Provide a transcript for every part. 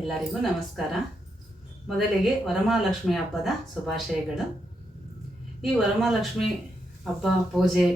ಎಲ್ಲರಿಗೂ ನಮಸ್ಕಾರ. ಮೊದಲಿಗೆ ವರಮಹಾಲಕ್ಷ್ಮಿ ಹಬ್ಬದ ಶುಭಾಶಯಗಳು. ಈ ವರಮಹಾಲಕ್ಷ್ಮಿ ಹಬ್ಬ ಪೂಜೆ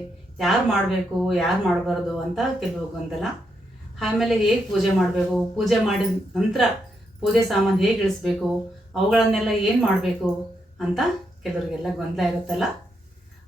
ಯಾರು ಮಾಡಬೇಕು, ಯಾರು ಮಾಡಬಾರ್ದು ಅಂತ ಕೆಲವು ಗೊಂದಲ. ಆಮೇಲೆ ಹೇಗೆ ಪೂಜೆ ಮಾಡಬೇಕು, ಪೂಜೆ ಮಾಡಿದ ನಂತರ ಪೂಜೆ ಸಾಮಾನು ಹೇಗೆ ಇಳಿಸ್ಬೇಕು, ಅವುಗಳನ್ನೆಲ್ಲ ಏನು ಮಾಡಬೇಕು ಅಂತ ಕೆಲವರಿಗೆಲ್ಲ ಗೊಂದಲ ಇರುತ್ತಲ್ಲ,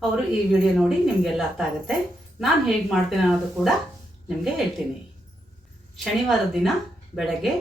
ಅವರು ಈ ವಿಡಿಯೋ ನೋಡಿ ನಿಮಗೆಲ್ಲ ಅರ್ಥ ಆಗುತ್ತೆ. ನಾನು ಹೇಗೆ ಮಾಡ್ತೀನಿ ಅನ್ನೋದು ಕೂಡ ನಿಮಗೆ ಹೇಳ್ತೀನಿ. ಶನಿವಾರದ ದಿನ ಬೆಳಗ್ಗೆ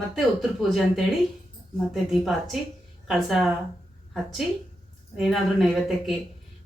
ಮತ್ತೆ ಉತ್ತರ ಪೂಜೆ ಅಂತೇಳಿ ಮತ್ತೆ ದೀಪ ಹಚ್ಚಿ, ಕಳಸ ಹಚ್ಚಿ, ಏನಾದರೂ ನೈವೇದ್ಯಕ್ಕೆ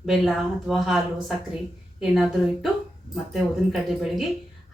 ಬೆಲ್ಲ ಅಥವಾ ಹಾಲು ಸಕ್ಕರೆ ಏನಾದರೂ ಇಟ್ಟು ಮತ್ತೆ ಉದಿನ ಕಡ್ಡಿ ಬೆಳಗ್ಗೆ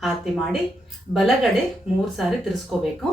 ಆರತಿ ಮಾಡಿ ಬಲಗಡೆ ಮೂರು ಸಾರಿ ತಿರ್ಸ್ಕೋಬೇಕು.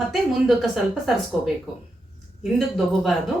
ಮತ್ತು ಮುಂದಕ್ಕೆ ಸ್ವಲ್ಪ ಸರಿಸ್ಕೋಬೇಕು. ಹಿಂದಕ್ಕೆ ದೊಬ್ಬಬಾರ್ದು.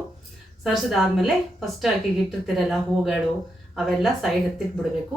ಸರಿಸಿದಾದ್ಮೇಲೆ ಫಸ್ಟ್ ಆಕಿಗೆ ಇಟ್ಟಿರ್ತೀರಲ್ಲ ಹೂಗಳು, ಅವೆಲ್ಲ ಸೈಡ್ ಎತ್ತಿಟ್ಬಿಡಬೇಕು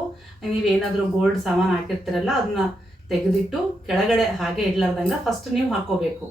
ನೀವೇನಾದರೂ ಗೋಲ್ಡ್ ಸಾಮಾನು ಹಾಕಿರ್ತೀರಲ್ಲ, ಅದನ್ನ ತೆಗೆದಿಟ್ಟು ಕೆಳಗಡೆ ಹಾಗೆ ಇಡ್ಲಾರ್ದಂಗೆ ಫಸ್ಟ್ ನೀವು ಹಾಕೋಬೇಕು.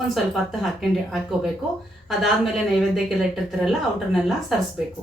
ಒಂದು ಸ್ವಲ್ಪ ಹೊತ್ತು ಹಾಕೊಂಡು ಹಾಕ್ಕೋಬೇಕು ಅದಾದಮೇಲೆ ನೈವೇದ್ಯಕ್ಕೆಲ್ಲ ಇಟ್ಟಿರ್ತೀರಲ್ಲ ಔಟ್ರನ್ನೆಲ್ಲ ಸರಿಸ್ಬೇಕು.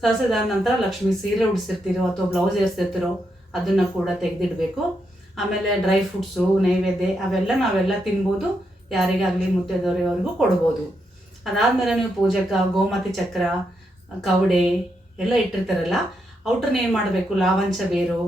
ಸರಿಸಿದಾದ ನಂತರ ಲಕ್ಷ್ಮಿ ಸೀರೆ ಉಡಿಸಿರ್ತಿರೋ ಅಥವಾ ಬ್ಲೌಸ್ ಏರಿಸಿರ್ತಿರೋ ಅದನ್ನು ಕೂಡ ತೆಗೆದಿಡಬೇಕು. ಆಮೇಲೆ ಡ್ರೈ ಫ್ರೂಟ್ಸು ನೈವೇದ್ಯ ಅವೆಲ್ಲ ನಾವೆಲ್ಲ ತಿನ್ಬೋದು. ಯಾರಿಗಾಗಲಿ ಮುತ್ತೈದವರಿಗವ್ರಿಗೂ ಕೊಡ್ಬೋದು. ಅದಾದಮೇಲೆ ನೀವು ಪೂಜೆಗೆ ಗೋಮತಿ ಚಕ್ರ, ಕವಡೆ ಎಲ್ಲ ಇಟ್ಟಿರ್ತಾರಲ್ಲ ಔಟ್ರನ್ನ ಏನು ಮಾಡಬೇಕು? ಲಾವಂಚ ಬೇರು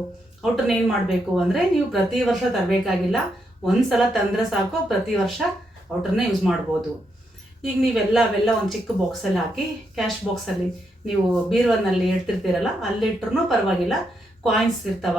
ಔಟ್ರನ್ನ ಏನು ಮಾಡಬೇಕು ಅಂದರೆ ನೀವು ಪ್ರತಿ ವರ್ಷ ತರಬೇಕಾಗಿಲ್ಲ, ಒಂದ್ಸಲ ತಂದರೆ ಸಾಕು, ಪ್ರತಿ ವರ್ಷ ಔಟ್ರನ್ನ ಯೂಸ್ ಮಾಡ್ಬೋದು. ಈಗ ನೀವೆಲ್ಲ, ಅವೆಲ್ಲ ಒಂದು ಚಿಕ್ಕ ಬಾಕ್ಸಲ್ಲಿ ಹಾಕಿ ಕ್ಯಾಶ್ ಬಾಕ್ಸಲ್ಲಿ ನೀವು ಬೀರುವನಲ್ಲಿ ಇಡ್ತಿರ್ತೀರಲ್ಲ ಅಲ್ಲಿಟ್ರೂ ಪರವಾಗಿಲ್ಲ ಕಾಯಿನ್ಸ್ ಇರ್ತಾವ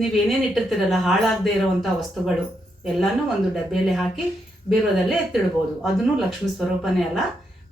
ನೀವೇನೇನು ಇಟ್ಟಿರ್ತೀರಲ್ಲ, ಹಾಳಾಗದೇ ಇರೋವಂಥ ವಸ್ತುಗಳು, ಎಲ್ಲನೂ ಒಂದು ಡಬ್ಬೆಯಲ್ಲಿ ಹಾಕಿ ಬೀರ್ವದಲ್ಲೇ ಎತ್ತಿಡ್ಬೋದು. ಅದನ್ನು ಲಕ್ಷ್ಮೀ ಸ್ವರೂಪನೇ ಅಲ್ಲ,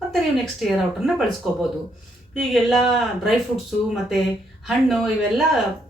ಮತ್ತು ನೀವು ನೆಕ್ಸ್ಟ್ ಇಯರ್ ಔಟ್ರನ್ನ ಬಳಸ್ಕೋಬೋದು. ಈಗೆಲ್ಲ ಡ್ರೈ ಫ್ರೂಟ್ಸು ಮತ್ತು ಹಣ್ಣು ಇವೆಲ್ಲ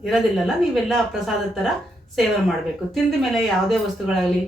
ಇರೋದಿಲ್ಲಲ್ಲ, ನೀವೆಲ್ಲ ಪ್ರಸಾದದ ಥರ ಸೇವನೆ ಮಾಡಬೇಕು. ತಿಂದ ಮೇಲೆ ಯಾವುದೇ ವಸ್ತುಗಳಾಗಲಿ,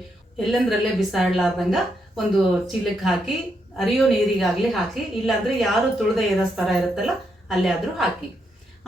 ಎಲ್ಲಂದ್ರಲ್ಲೇ ಬಿಸಾಡ್ಲಾರ್ದಂಗೆ ಒಂದು ಚೀಲಕ್ಕೆ ಹಾಕಿ, ಅರಿಯೋ ನೀರಿಗಾಗಲಿ ಹಾಕಿ, ಇಲ್ಲಾಂದರೆ ಯಾರು ತುಳಿದ ಇರೋ ಥರ ಇರುತ್ತಲ್ಲ, ಅಲ್ಲೇ ಆದರೂ ಹಾಕಿ.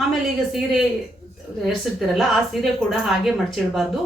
ಆಮೇಲೆ ಈಗ ಸೀರೆ ಎರ್ಸಿರ್ತೀರಲ್ಲ, ಆ ಸೀರೆ ಕೂಡ ಹಾಗೆ ಮಡ್ಚಿಡಬಾರ್ದು.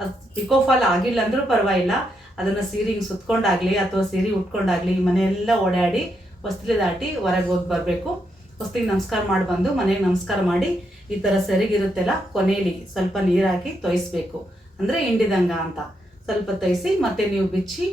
ಅದು ಪಿಕೋಫಾಲ್ ಆಗಿಲ್ಲ ಅಂದರೂ ಪರವಾಗಿಲ್ಲ. ಅದನ್ನು ಸೀರೆ ಹಿಂಗೆ ಸುತ್ಕೊಂಡಾಗಲಿ, ಅಥವಾ ಸೀರೆ ಉಟ್ಕೊಂಡಾಗಲಿ, ಮನೆಯೆಲ್ಲ ಓಡಾಡಿ, ಹೊಸ್ತಿಲಿ ದಾಟಿ ಹೊರಗೆ ಹೋಗಿ ಬರಬೇಕು. ಹೊಸ್ತಿಗೆ ನಮಸ್ಕಾರ ಮಾಡಿ ಬಂದು ಮನೆಗೆ ನಮಸ್ಕಾರ ಮಾಡಿ ಈ ಥರ ಸರಿಗಿರುತ್ತೆಲ್ಲ ಕೊನೆಯಲ್ಲಿ ಸ್ವಲ್ಪ ನೀರು ಹಾಕಿ ತೊಯಿಸ್ಬೇಕು. ಅಂದರೆ ಹಿಂಡಿದಂಗ ಅಂತ. ಸ್ವಲ್ಪ ತೊಯಿಸಿ ಮತ್ತೆ ನೀವು ಬಿಚ್ಚಿ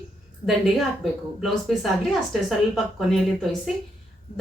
ದಂಡಿಗೆ ಹಾಕಬೇಕು. ಬ್ಲೌಸ್ ಪೀಸ್ ಆಗಲಿ ಅಷ್ಟೇ, ಸ್ವಲ್ಪ ಕೊನೆಯಲ್ಲಿ ತೊಯಿಸಿ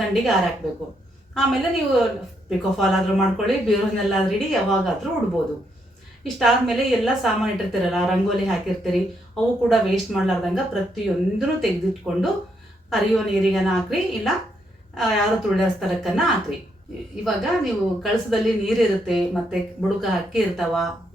ದಂಡಿಗೆ ಹಾರಾಕಬೇಕು. ಆಮೇಲೆ ನೀವು ಪಿಕೋ ಫಾಲ್ ಆದರೂ ಮಾಡ್ಕೊಳ್ಳಿ, ಬೀರೋನೆಲ್ಲಾದ್ರೂ ಇಡಿ ಯಾವಾಗಾದರೂ ಉಡ್ಬೋದು. ಇಷ್ಟಾದಮೇಲೆ ಎಲ್ಲ ಸಾಮಾನು ಇಟ್ಟಿರ್ತೀರಲ್ಲ, ರಂಗೋಲಿ ಹಾಕಿರ್ತೀರಿ, ಅವು ಕೂಡ ವೇಸ್ಟ್ ಮಾಡಲಾರ್ದಂಗೆ ಪ್ರತಿಯೊಂದೂ ತೆಗೆದಿಟ್ಕೊಂಡು ಹರಿಯೋ ನೀರಿಗನ ಹಾಕ್ರಿ, ಇಲ್ಲ ಯಾರು ತುಳಿಯೋ ಸ್ಥಳಕ್ಕನ್ನ ಹಾಕ್ರಿ. ಇವಾಗ ನೀವು ಕಳಸದಲ್ಲಿ ನೀರಿರುತ್ತೆ, ಮತ್ತೆ ಬುಡುಕ ಹಕ್ಕಿ ಇರ್ತಾವ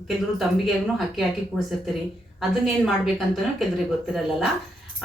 ಕೆಲವರು ತಂಬಿಗೆಗೂ ಹಕ್ಕಿ ಹಾಕಿ ಕೂಡಿಸಿರ್ತೀರಿ. ಅದನ್ನೇನು ಮಾಡ್ಬೇಕಂತನೂ ಕೆಲವರಿಗೆ ಗೊತ್ತಿರಲ್ಲ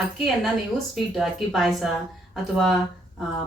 ಅಕ್ಕಿಯನ್ನ ನೀವು ಸ್ವೀಟ್ ಅಕ್ಕಿ ಪಾಯಸ ಅಥವಾ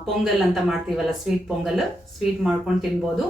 ಪೊಂಗಲ್ ಅಂತ ಮಾಡ್ತೀವಲ್ಲ, ಸ್ವೀಟ್ ಪೊಂಗಲ್, ಸ್ವೀಟ್ ಮಾಡ್ಕೊಂಡು ತಿನ್ಬೋದು.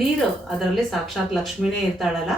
ನೀರು ಅದರಲ್ಲಿ ಸಾಕ್ಷಾತ್ ಲಕ್ಷ್ಮಿನೇ ಇರ್ತಾಳಲ್ಲ,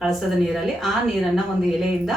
ಕಳಸದ ನೀರಲ್ಲಿ. ಆ ನೀರನ್ನು ಒಂದು ಎಲೆಯಿಂದ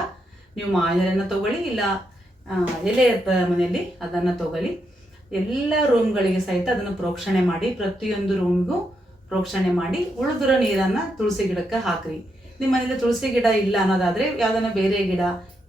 ನೀವು ಮಾಯರನ್ನ ತಗೊಳ್ಳಿ, ಇಲ್ಲ ಎಲೆ ಇರ್ತದೆ ಮನೆಯಲ್ಲಿ ಅದನ್ನು ತಗೊಳ್ಳಿ. ಎಲ್ಲ ರೂಮ್ಗಳಿಗೆ ಸಹಿತ ಅದನ್ನು ಪ್ರೋಕ್ಷಣೆ ಮಾಡಿ, ಪ್ರತಿಯೊಂದು ರೂಮ್ಗೂ ಪ್ರೋಕ್ಷಣೆ ಮಾಡಿ, ಉಳಿದಿರೋ ನೀರನ್ನು ತುಳಸಿ ಗಿಡಕ್ಕೆ ಹಾಕ್ರಿ. ನಿಮ್ಮ ಮನೇಲಿ ತುಳಸಿ ಗಿಡ ಇಲ್ಲ ಅನ್ನೋದಾದರೆ ಯಾವುದನ್ನ ಬೇರೆ ಗಿಡ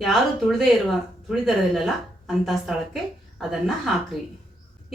ಯಾರು ತುಳಿದೇ ಇರುವ ತುಳಿದಿರೋದಿಲ್ಲಲ್ಲ ಅಂಥ ಸ್ಥಳಕ್ಕೆ ಅದನ್ನು ಹಾಕ್ರಿ.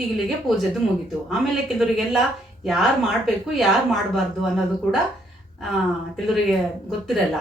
ಈಗಲಿಗೆ ಇಲ್ಲಿಗೆ ಪೂಜೆದು ಮುಗೀತು. ಆಮೇಲೆ ಕೆಲವರಿಗೆಲ್ಲ ಯಾರು ಮಾಡಬೇಕು, ಯಾರು ಮಾಡಬಾರ್ದು ಅನ್ನೋದು ಕೂಡ ಕೆಲವರಿಗೆ ಗೊತ್ತಿರಲ್ಲ.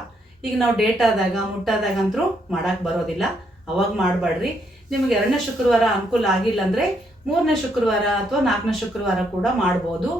ಈಗ ನಾವು ಡೇಟ್ ಆದಾಗ, ಮುಟ್ಟಾದಾಗ ಅಂತೂ ಮಾಡಕ್ಕೆ ಬರೋದಿಲ್ಲ. ಅವಾಗ ಮಾಡಬೇಡ್ರಿ ನಿಮಗೆ ಎರಡನೇ ಶುಕ್ರವಾರ ಅನುಕೂಲ ಆಗಿಲ್ಲ ಅಂದರೆ ಮೂರನೇ ಶುಕ್ರವಾರ ಅಥವಾ ನಾಲ್ಕನೇ ಶುಕ್ರವಾರ ಕೂಡ ಮಾಡ್ಬೋದು.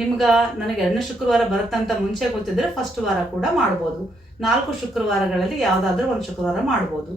ನಿಮ್ಗೆ ನನಗೆ ಎರಡನೇ ಶುಕ್ರವಾರ ಬರುತ್ತಂತ ಮುಂಚೆ ಗೊತ್ತಿದ್ರೆ ಫಸ್ಟ್ ವಾರ ಕೂಡ ಮಾಡ್ಬೋದು. ನಾಲ್ಕು ಶುಕ್ರವಾರಗಳಲ್ಲಿ ಯಾವುದಾದ್ರೂ ಒಂದು ಶುಕ್ರವಾರ ಮಾಡ್ಬೋದು.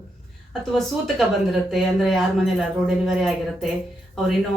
ಅಥವಾ ಸೂತಕ ಬಂದಿರುತ್ತೆ, ಅಂದರೆ ಯಾರ ಮನೇಲಾದರೂ ಡೆಲಿವರಿ ಆಗಿರುತ್ತೆ ಅವ್ರಿನ್ನೂ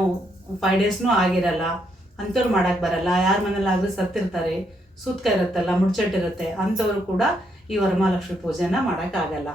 ಫೈವ್ ಡೇಸ್ನೂ ಆಗಿರಲ್ಲ, ಅಂಥವ್ರು ಮಾಡೋಕ್ಕೆ ಬರಲ್ಲ, ಯಾರ ಮನೇಲಾದರೂ ಸತ್ತಿರ್ತಾರೆ, ಸೂತಕ ಇರುತ್ತಲ್ಲ, ಮುಡ್ಚಟ್ಟಿರುತ್ತೆ, ಅಂಥವ್ರು ಕೂಡ ಈ ವರಮಹಾಲಕ್ಷ್ಮಿ ಪೂಜೆನ ಮಾಡೋಕ್ಕಾಗಲ್ಲ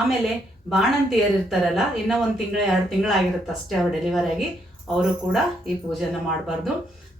ಆಮೇಲೆ ಬಾಣಂತಿಯರು ಇರ್ತಾರಲ್ಲ ಇನ್ನೂ ಒಂದು ತಿಂಗಳು, ಎರಡು ತಿಂಗಳಾಗಿರುತ್ತೆ ಅಷ್ಟೇ ಅವ್ರು ಡೆಲಿವರಿ ಆಗಿ. ಅವರು ಕೂಡ ಈ ಪೂಜೆನ ಮಾಡಬಾರ್ದು.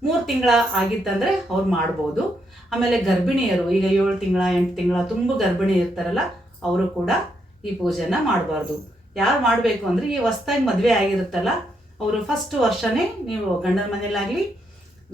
ಮೂರು ತಿಂಗಳ ಆಗಿತ್ತಂದರೆ ಅವ್ರು ಮಾಡ್ಬೋದು. ಆಮೇಲೆ ಗರ್ಭಿಣಿಯರು, ಈಗ ಏಳು ತಿಂಗಳ, ಎಂಟು ತಿಂಗಳ ತುಂಬ ಗರ್ಭಿಣಿ ಇರ್ತಾರಲ್ಲ, ಅವರು ಕೂಡ ಈ ಪೂಜೆನ ಮಾಡಬಾರ್ದು. ಯಾರು ಮಾಡಬೇಕು ಅಂದರೆ ಈ ಹೊಸ್ದಾಗಿ ಮದುವೆ ಆಗಿರುತ್ತಲ್ಲ, ಅವರು ಫಸ್ಟ್ ವರ್ಷನೇ ನೀವು ಗಂಡನ ಮನೆಯಲ್ಲಾಗ್ಲಿ,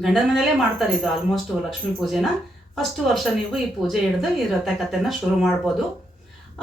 ಗಂಡನ ಮನೆಯಲ್ಲೇ ಮಾಡ್ತಾರೆ ಇದು ಆಲ್ಮೋಸ್ಟ್ ಲಕ್ಷ್ಮೀ ಪೂಜೆನ. ಫಸ್ಟ್ ವರ್ಷ ನೀವು ಈ ಪೂಜೆ ಹಿಡಿದು ಈ ವ್ರತಕಥೆನ ಶುರು ಮಾಡ್ಬೋದು.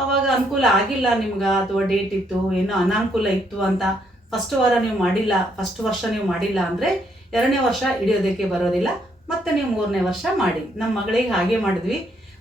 ಅವಾಗ ಅನುಕೂಲ ಆಗಿಲ್ಲ ನಿಮ್ಗೆ, ಅಥವಾ ಡೇಟ್ ಇತ್ತು, ಏನೋ ಅನಾನುಕೂಲ ಇತ್ತು ಅಂತ ಫಸ್ಟ್ ವಾರ ನೀವು ಮಾಡಿಲ್ಲ, ಫಸ್ಟ್ ವರ್ಷ ನೀವು ಮಾಡಿಲ್ಲ ಅಂದರೆ ಎರಡನೇ ವರ್ಷ ಹಿಡಿಯೋದಕ್ಕೆ ಬರೋದಿಲ್ಲ, ಮತ್ತೆ ನೀವು ಮೂರನೇ ವರ್ಷ ಮಾಡಿ. ನಮ್ಮ ಮಗಳಿಗೆ ಹಾಗೆ ಮಾಡಿದ್ವಿ.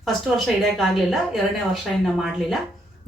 ಫಸ್ಟ್ ವರ್ಷ ಹಿಡಿಯೋಕ್ಕಾಗಲಿಲ್ಲ ಎರಡನೇ ವರ್ಷ ಇನ್ನು ಮಾಡಲಿಲ್ಲ,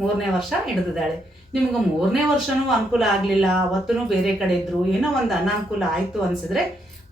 ಮೂರನೇ ವರ್ಷ ಹಿಡಿದಿದ್ದಾಳೆ. ನಿಮ್ಗೆ ಮೂರನೇ ವರ್ಷನೂ ಅನುಕೂಲ ಆಗಲಿಲ್ಲ ಅವತ್ತೂ ಬೇರೆ ಕಡೆ ಇದ್ರು, ಏನೋ ಒಂದು ಅನಾನುಕೂಲ ಆಯಿತು ಅನಿಸಿದ್ರೆ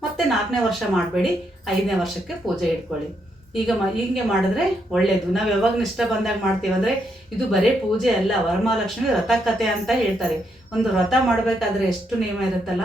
ಮತ್ತೆ ನಾಲ್ಕನೇ ವರ್ಷ ಮಾಡಬೇಡಿ, ಐದನೇ ವರ್ಷಕ್ಕೆ ಪೂಜೆ ಇಟ್ಕೊಳ್ಳಿ. ಈಗ ಮ, ಹಿಂಗೆ ಮಾಡಿದ್ರೆ ಒಳ್ಳೇದು. ನಾವು ಯಾವಾಗ ನಿಷ್ಠ ಬಂದಾಗ ಮಾಡ್ತೀವಿ. ಅಂದರೆ ಇದು ಬರೀ ಪೂಜೆ ಅಲ್ಲ, ವರಮಹಾಲಕ್ಷ್ಮಿ ರಥ ಕಥೆ ಅಂತ ಹೇಳ್ತಾರೆ. ಒಂದು ರಥ ಮಾಡಬೇಕಾದ್ರೆ ಎಷ್ಟು ನಿಯಮ ಇರುತ್ತಲ್ಲ?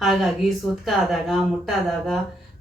ಹಾಗಾಗಿ ಸೂತ್ಕ ಆದಾಗ, ಮುಟ್ಟಾದಾಗ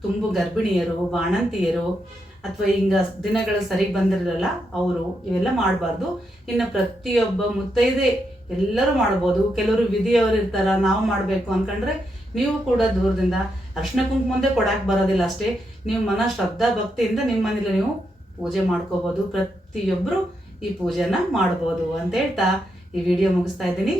ತುಂಬು ಗರ್ಭಿಣಿಯರು, ಬಾಣಂತಿಯರು, ಅಥವಾ ಹಿಂಗ ದಿನಗಳು ಸರಿಗೆ ಬಂದಿರಲ್ಲ ಅವರು ಇವೆಲ್ಲ ಮಾಡಬಾರ್ದು. ಇನ್ನು ಪ್ರತಿಯೊಬ್ಬ ಮುತ್ತೈದೆ ಎಲ್ಲರೂ ಮಾಡ್ಬೋದು. ಕೆಲವರು ವಿಧಿಯವರು ಇರ್ತಾರ, ನಾವು ಮಾಡಬೇಕು ಅನ್ಕೊಂಡ್ರೆ ನೀವು ಕೂಡ ದೂರದಿಂದ ಅರ್ಶಿನ ಕುಂಕುಮಂದೇ ಕೊಡಕ್ಕೆ ಬರೋದಿಲ್ಲ ಅಷ್ಟೇ. ನೀವು ಮನ ಶ್ರದ್ಧಾ ಭಕ್ತಿಯಿಂದ ನಿಮ್ಮ ಮನೇಲಿ ನೀವು ಪೂಜೆ ಮಾಡ್ಕೋಬೋದು. ಪ್ರತಿಯೊಬ್ಬರು ಈ ಪೂಜೆನ ಮಾಡ್ಬೋದು ಅಂತ ಹೇಳ್ತಾ ಈ ವಿಡಿಯೋ ಮುಗಿಸ್ತಾ ಇದ್ದೀನಿ.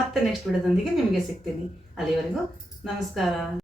ಮತ್ತೆ ನೆಕ್ಸ್ಟ್ ವಿಡಿಯೋದೊಂದಿಗೆ ನಿಮಗೆ ಸಿಗ್ತೀನಿ. ಅಲ್ಲಿವರೆಗೂ ನಮಸ್ಕಾರ.